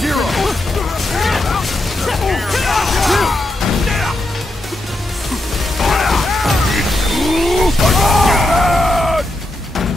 Zero.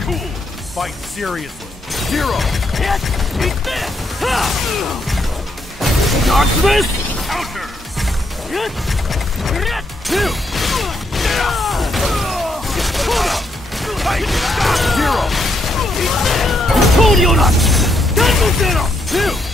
Cool! Fight seriously. Zero. Darkness! Counter! Zero. 通りよな何のせいだ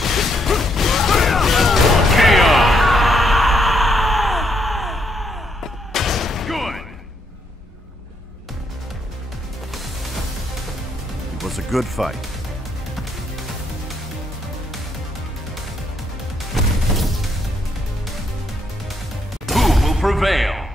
Good fight. Who will prevail?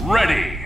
Ready!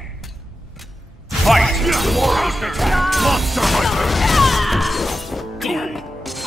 Fight! Monster Hunter.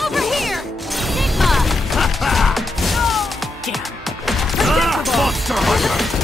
Over here! Sigma! Ah, monster Hunter.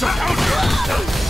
Species.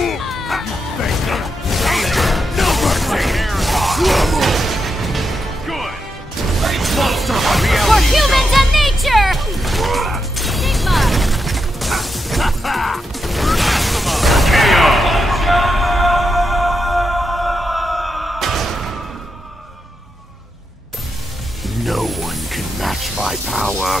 No one can match my power!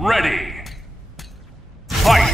Ready! Fight!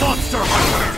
Monster Hunter!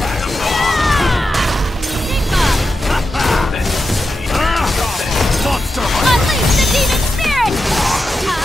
Monster Hunter! Unleash the demon spirit! Ah!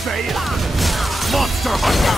Good! Monster Hunter!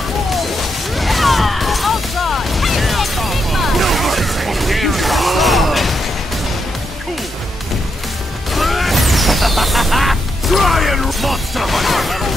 Try and Monster Hunter! level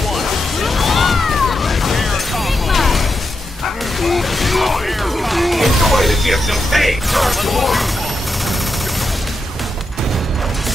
It's going to give them pain!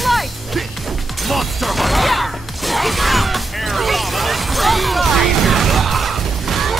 Light! Monster Hunter!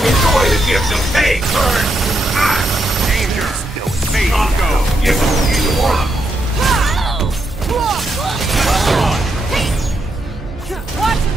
It's going to give them pain! Turn! Danger! Phase go! Give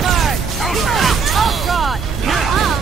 Guard! Ultron! Ultron!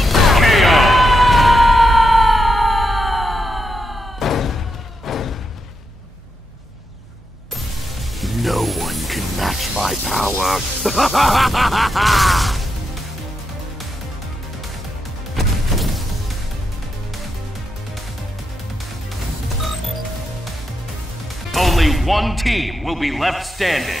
Be left standing.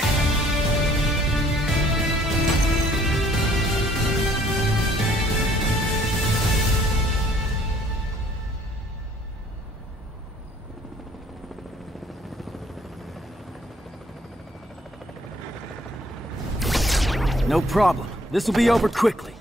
No problem. This will be over quickly.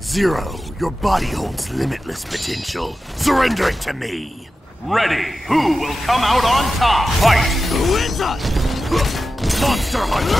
Zero, your body holds limitless potential. Surrender it to me! Ready. Who will come out on top? Fight. Who is us? Monster Hunter!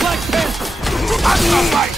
Black Panther! That's the fight!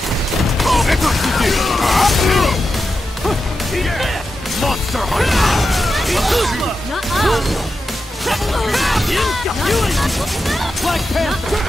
It's up to you! Monster Hunter! Black Panther!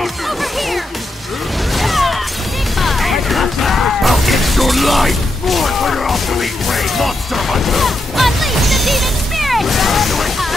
Over here! I'll get your life! More for your obsolete ray! Monster Hunter! Unleash the demon spirit! Ah!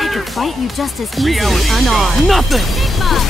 I could fight you just as easily Reality unarmed. Nothing! Ah!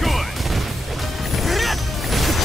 Good.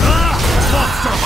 Ah! Monster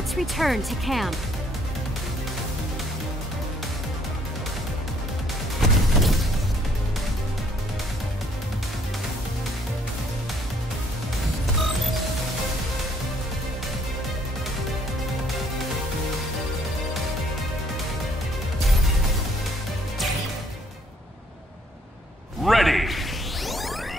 let's return to camp.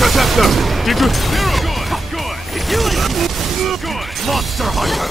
Interceptor! Did you... Good. Good. Good. Monster Hunter!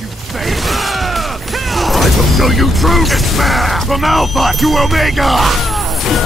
You fail! I will show you true despair! From Alpha to Omega!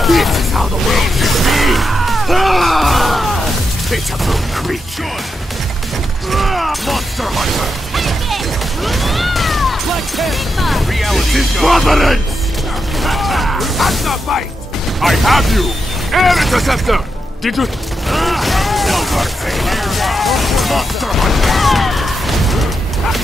This is how the world should be! Ah! Pitiful creature! Ah! Monster Hunter! Black Panther! Reality This is show. providence! That's the fight! I have you! Air interceptor! Did you... No mercy! Monster Hunter!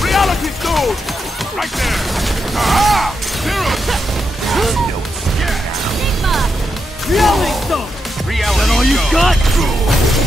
Reality stone! Right there! Ah! Zero! Reality Stone! Reality All you show. got?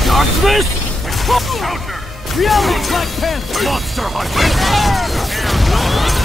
Darkness! Counter. Reality Black Panther! Monster Hunter!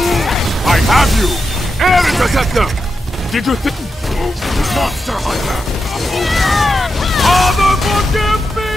I have you! Air interceptor! Did you think... Monster Hunter! Father, forgive me!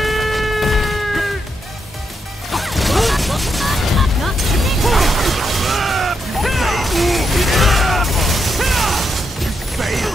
Fail!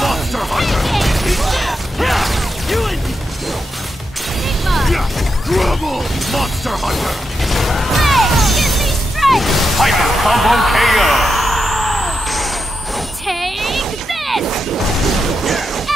Monster Hunter! Grovel! Monster Hunter! Hyper Combo KO! Take this!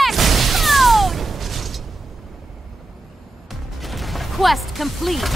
Explode! Quest complete.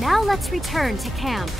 Now let's return to camp.